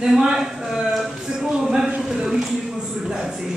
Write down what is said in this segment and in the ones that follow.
немає е, психолого медико-педагогічної консультації.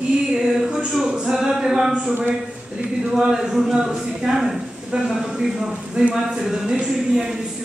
І е, хочу згадати вам, що ви ліквідували журнал освітянин. Тепер нам потрібно займатися видавничою діяльністю.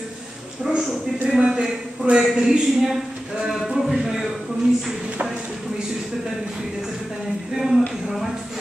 Прошу підтримати проект рішення е, профільної комісії, депутатської комісії з питань освіти. Це питання підтримано і громадської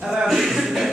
ради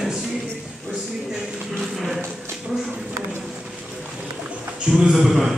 освіти, освіти і культури. Прошу підтримати. Чи були запитання?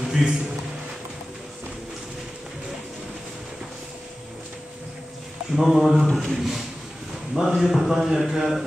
Відповісти. Шановна Ольга Петрівна, в мене є питання, яке е,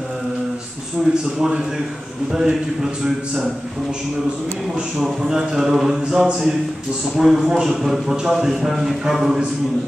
стосується долі тих людей, які працюють в центрі. Тому що ми розуміємо, що поняття реорганізації за собою може передбачати певні кадрові зміни.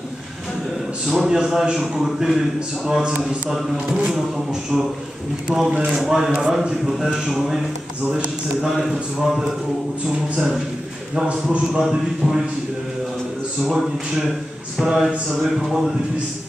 Сьогодні я знаю, що в колективі ситуація достатньо напружена, тому що ніхто не має гарантії про те, що вони залишаться і далі працювати у, у цьому центрі. Я вас прошу дати відповідь е, сьогодні, чи збираєтеся ви проводити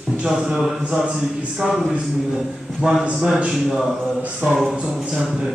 під час реорганізації якісь кадрові зміни в плані зменшення е, ставок в цьому центрі.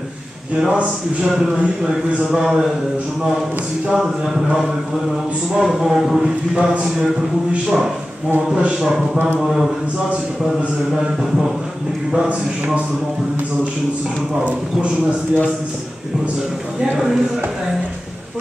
Є раз, і вже принагідно, як ви задали е, журнал освітянин, я пригадую, коли ми голосували, мова про ліквідацію як таку не йшла. Мова теж йшла про певну реорганізацію, тепер ви заявляєте про ліквідацію, що у нас в Тернополі не залишилося журналу. Прошу внести ясність і про це питання. Дякую за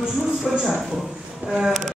запитання. Почну спочатку. Е,